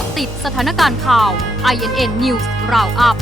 าะติดสถานการณ์ข่าว INN News Roundup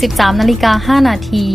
13นาฬิกา5นาที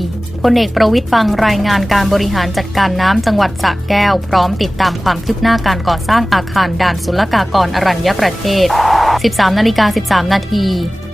พลเอกประวิทย์ฟังรายงานการบริหารจัดการน้ำจังหวัดสระแก้ว พร้อมติดตามความคืบหน้าการก่อสร้างอาคารด่านศุลกากรอรัญญประเทศ 13นาฬิกา13 นาที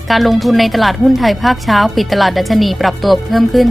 การลงทุนในตลาดหุ้นไทยภาคเช้า ปิดตลาดดัชนีปรับตัวเพิ่มขึ้น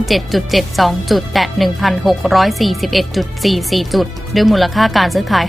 7.72 จุด แตะ 1,641.44 จุด ด้วยมูลค่าการซื้อขาย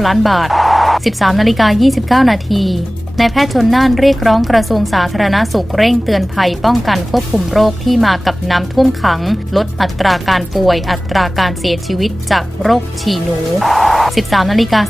55,701.39 ล้านบาท 13นาฬิกา29 นาทีนายแพทย์ชนน่านเรียกร้องกระทรวงสาธารณสุขเร่งเตือนภัยป้องกันควบคุมโรคที่มากับน้ำท่วมขัง ลดอัตราการป่วย อัตราการเสียชีวิตจากโรคฉี่หนู 13นาฬิกา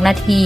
42 นาที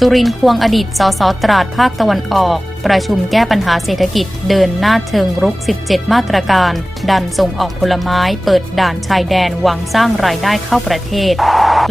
จุรินทร์ควงอดีตสสตราดภาคตะวันออก ประชุมแก้ปัญหาเศรษฐกิจเดินหน้าเชิงรุก 17 มาตรการ ดันส่งออกผลไม้เปิดด่านชายแดนหวังสร้างรายได้เข้าประเทศ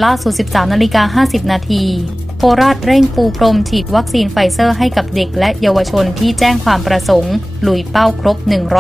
ล่าสุด 13นาฬิกา50 นาทีโคราชเร่งปูพรมฉีดวัคซีนไฟเซอร์ให้กับเด็กและเยาวชนที่แจ้งความประสงค์ ลุยเป้าครบ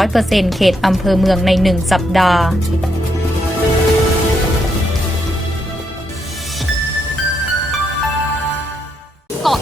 100%เขตอำเภอเมืองใน 1 สัปดาห์